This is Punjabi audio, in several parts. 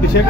ਪਿੱਛੇ।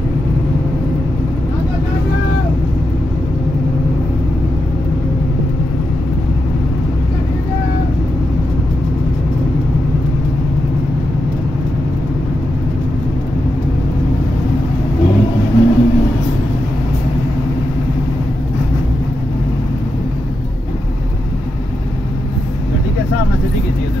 ਸਿੱਧੀ ਕੀਤੀ ਇਹਦੇ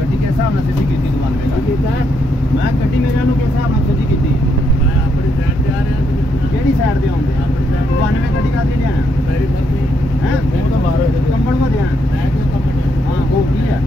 ਗੱਡੀ ਕਿਸ ਹਿਸਾਬ ਨਾਲ ਸਿੱਧੀ ਕੀਤੀ ਤੂੰ ਵਨਵੇ ਕਰ ਕੀਤਾ ਮੈਂ ਕਿਹਾ ਗੱਡੀ ਮੇਰੇ ਨੂੰ ਕਿਸ ਹਿਸਾਬ ਨਾਲ ਸਿੱਧੀ ਕੀਤੀ? ਮੈਂ ਆਪਣੀ ਸਾਈਡ ਤੇ ਆ ਰਿਹਾ ਕਿਹੜੀ ਸਾਈਡ ਤੇ ਆਉਂਦੇ? ਆਪਣੀ ਸਾਈਡ ਵਨਵੇ ਗੱਡੀ ਕਾਹਦੀ ਲਿਆਇਆ? ਮੇਰੀ ਮਰਜ਼ੀ। ਹੈ? ਉਹ ਤਾਂ ਮਾਰੋ ਕੰਬਣ ਵਾ ਦਿਆਂ ਮੈਂ ਕਿਉਂ ਕੰਪਨੀ ਹਾਂ ਹੋ ਕੀ ਆ?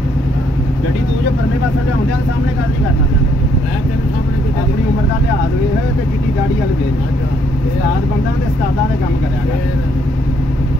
ਗੱਡੀ ਤੂੰ ਜੋ ਪਰਲੇ ਪਾਸੇ ਲਿਆਉਂਦਿਆਂ ਦੇ ਸਾਹਮਣੇ ਕਾਹਦੀ ਕਰਨਾ ਪਿਆ ਮੈਂ ਤੇਰੇ ਸਾਹਮਣੇ ਆਪਣੀ ਉਮਰ ਦਾ ਲਿਹਾਜ਼ ਵੇਖ ਤੇ ਚਿੱਟੀ ਦਾੜੀ ਵਾਲੇ ਵੇਖ। ਅੱਛਾ। ਉਸਤਾਦ ਬੰਦਾ ਤੇ ਉਸਤਾਦਾਂ ਦੇ ਕੰਮ ਕਰਿਆ ਕਰ ਫੇਰ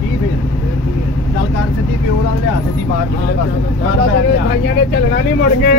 ਕੀ ਫੇਰ ਫੇਰ ਕੀ ਹੈ ਚੱਲ ਕਰ ਸਿੱਧੀ ਪਿਓ ਦਾ ਲਿਆ ਸਿੱਧੀ ਮਾਰ ਪਿਛਲੇ ਪਾਸੇ ਕਰ ਦਾਦਾ। ਬੈਠ ਤੇਰੇ ਜਾ। ਭਾਈਆਂ ਨੇ ਚੱਲਣਾ ਨਹੀਂ ਮੁੜ ਕੇ।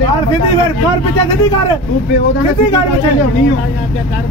ਯਾਰ ਸਿੱਧੀ ਫਿਰ ਫਰ ਪਿੱਛੇ ਸਿੱਧੀ ਕਰ। ਤੂੰ ਪਿਓ ਦਾ ਸਿੱਧੀ ਕਰ ਪਿੱਛੇ। ਲਿਆਉਣੀ ਹੋ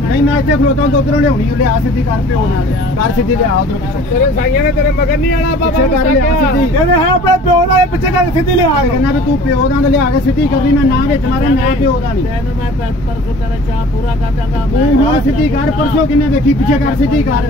ਨਹੀਂ ਮੈਂ ਇੱਥੇ ਖਲੋਤਾ ਤਾਂ ਉਧਰੋਂ ਲਿਆਉਣੀ ਹੋ ਲਿਆ ਸਿੱਧੀ ਕਰ ਪਿਓ ਨਾਲ। ਕਰ ਸਿੱਧੀ ਲਿਆ ਉਧਰ ਪਿੱਛੇ। ਤੇਰੇ ਸਾਈਆਂ ਨੇ ਤੇਰੇ ਮਗਰ ਨਹੀਂ ਆਣਾ ਬਾਬਾ ਪਿੱਛੇ ਕਰ ਲਿਆ ਸਿੱਧੀ। ਇਹਨੇ ਹੈ ਆਪਣੇ ਪਿਓ ਨਾਲ ਪਿੱਛੇ ਕਰ ਸਿੱਧੀ ਲਿਆ ਮੈਂ ਕਹਿੰਦਾ ਵੀ ਤੂੰ ਪਿਓ ਦਾ ਲਿਆ ਕੇ ਸਿੱਧੀ ਕਰਨੀ ਮੈਂ ਨਾ ਵਿੱਚ ਮਾਰੇ ਮੈਂ ਪਿਓ ਦਾ ਨਹੀਂ। ਤੈਨੂੰ ਮੈਂ ਪਰ- ਪਰਸੋਂ ਤੇਰਾ ਚਾਹ ਪੂਰਾ ਕਰ ਦਾਂਗਾ ਤੂੰ ਸਿੱਧੀ ਕਰ ਪਰਸੋਂ ਕਿੰਨੇ ਵੇਖੀ? ਪਿੱਛੇ ਕਰ ਸਿੱਧੀ ਕਰ।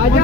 ਅੱਜ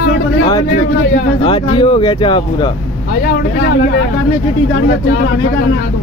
ਅੱਜ ਹੋ ਗਿਆ ਚਾਹ ਪੂਰਾ। ਆਜਾ ਹੁਣ ਤੇਰਾ ਭਜਾ ਲੈ ਕਰਨੇ ਚਿੱਟੀ ਦਾੜੀ ਦਾ ਤੂੰ ਕਰਾਣੇ ਕਰਨਾ। ਤੂੰ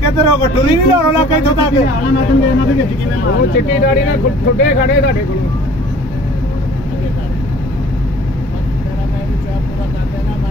ਕਿੱਧਰ ਹੋ ਗੱਟੂਰੀ ਨਹੀਂ ਲਾਉਣ ਲੱਗਾ ਇੱਥੋਂ ਤੱਕ। ਮੈਂ ਤੈਨੂੰ ਇਹਨਾਂ ਦੇ ਵਿੱਚ ਕਿਵੇਂ ਮਾਰਨਾ ਉਹ ਚਿੱਟੀ ਦਾੜੀ ਨਾਲ ਠੁੱਡੇ ਖੜੇ ਤੁਹਾਡੇ ਕੋਲੋਂ।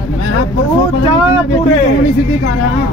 ਮੈਂ ਚਾਹ ਪੂਰੇ। ਤੂੰ ਨਹੀਂ ਸਿੱਧੀ ਕਰ ਹਾਂ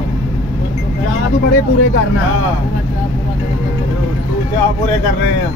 ਚਾਹ ਤੂੰ ਬੜੇ ਪੂਰੇ ਕਰਨਾ। ਹਾਂ। ਤੂੰ ਚਾਹ ਪੂਰੇ ਕਰ ਰਹੇ ਆ।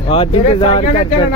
ਦਿੰਦਾ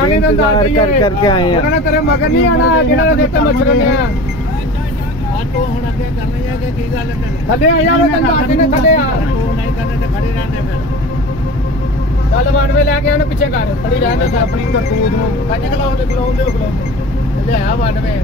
ਇੰਤਜ਼ਾਰ ਕਰ ਕਰਕੇ ਆਏ ਉਹਨਾਂ ਆ ਨੇ ਤੇਰੇ ਮਗਰ ਨਹੀਂ ਆਣਾ ਜਿਹਨਾਂ ਦੇ ਉੱਤੇ ਮੱਛਰ ਨੇ। ਆ ਤੂੰ ਹੁਣ ਅੱਗੇ ਕਰਨੀ ਹੈ ਕਿ ਕੀ ਗੱਲ ਹੈ ਥੱਲੇ ਆ ਯਾਰ ਉਹ ਤੈਨੂੰ ਦੱਸ ਦਿੰਦੇ ਥੱਲੇ ਆ। ਤੂੰ ਨਹੀਂ ਕਰਨੇ ਤੇ ਖੜੇ ਰਹਿਣੇ ਫਿਰ। ਚੱਲ ਵਨਵੇ ਲੈ ਕੇ ਉਹਨੂੰ ਪਿੱਛੇ ਕਰ। ਖੜੀ ਰਹਿਣ ਦੇ ਆਪਣੀ ਕਰਤੂਤ ਨੂੰ। ਕੰਨ ਖਲਾਉਂਦੇ ਖਲਾਉਂਦੇ ਖਲਾਉਂਦੇ ਲੈ ਆ ਵਨਵੇ